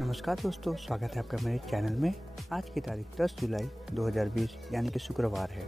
नमस्कार दोस्तों, स्वागत है आपका मेरे चैनल में। आज की तारीख 10 जुलाई 2020 यानी कि शुक्रवार है।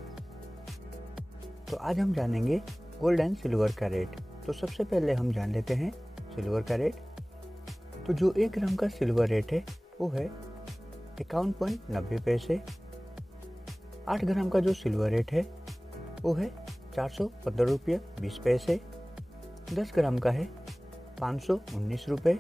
तो आज हम जानेंगे गोल्ड एंड सिल्वर का रेट। तो सबसे पहले हम जान लेते हैं सिल्वर का रेट। तो जो एक ग्राम का सिल्वर रेट है, वो है इक्यावन पॉइंट नब्बे पैसे। आठ ग्राम का जो सिल्वर रेट है, वो है चार सौ पंद्रह रुपये बीस पैसे। दस ग्राम का है पाँच सौ उन्नीस रुपये।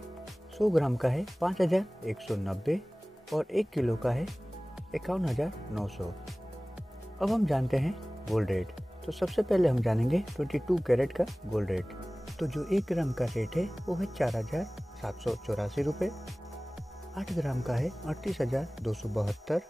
सौ ग्राम का है, पाँच हज़ार एक सौ नब्बे और एक किलो का है, इक्यावन हज़ार नौ सौ। अब हम जानते हैं गोल्ड रेट। तो सबसे पहले हम जानेंगे ट्वेंटी टू कैरेट का गोल्ड रेट। तो जो एक ग्राम का रेट है, वो है चार हज़ार सात सौ चौरासी रुपये आठ ग्राम का है, अड़तीस हज़ार दो सौ बहत्तर।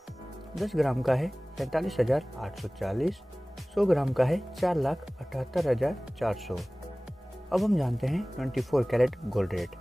दस ग्राम का है, पैंतालीस हज़ार आठ सौ चालीस। सौ ग्राम का है, चार लाख अठहत्तर हज़ार चार सौ। अब हम जानते हैं twenty four carat gold rate.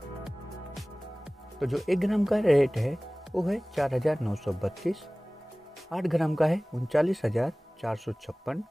तो जो एक ग्राम का रेट है, वो है चार हज़ार नौ सौ बत्तीस। आठ ग्राम का है उनचालीस हज़ार चार सौ छप्पन।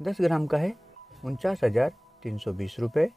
दस ग्राम का है उनचास हज़ार तीन सौ बीस रुपये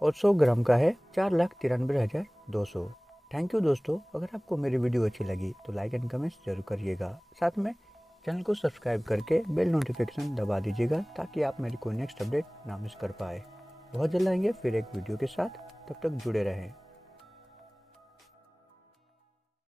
और सौ ग्राम का है चार लाख तिरानवे हज़ार दो सौ। थैंक यू दोस्तों। अगर आपको मेरी वीडियो अच्छी लगी तो लाइक एंड कमेंट्स ज़रूर करिएगा। साथ में चैनल को सब्सक्राइब करके बेल नोटिफिकेशन दबा दीजिएगा, ताकि आप मेरी कोई नेक्स्ट अपडेट ना मिस कर पाए। बहुत जल्द आएँगे फिर एक वीडियो के साथ। तब तक जुड़े रहें।